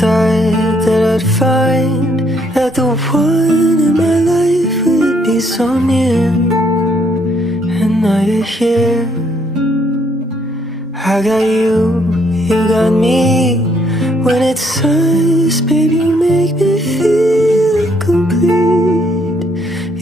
thought that I'd find that the one in my life would be so near, and now you're here. I got you, you got me. When it's us, baby, you make me feel complete.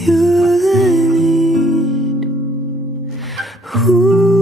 You're all I need. Ooh,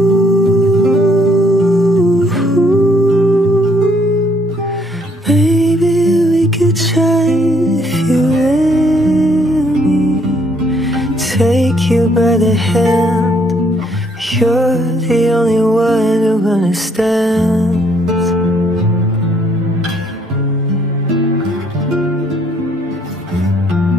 by the hand. You're the only one who understands.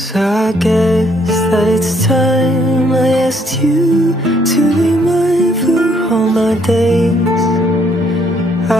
So I guess that it's time I asked you to be mine for all my days.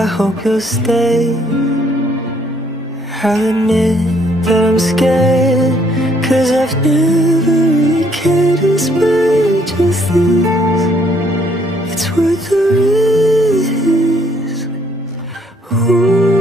I hope you'll stay. I'll admit that I'm scared, cause I've never really cared as much as this. It's worth the risk. Ooh.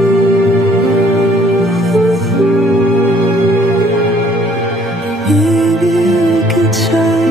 Maybe we could try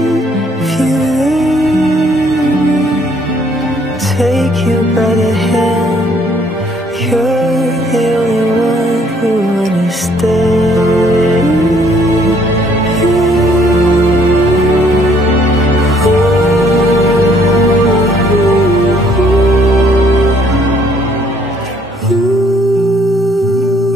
if you let me take you by the hand. You're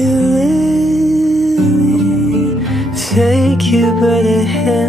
you let me take you by the hand.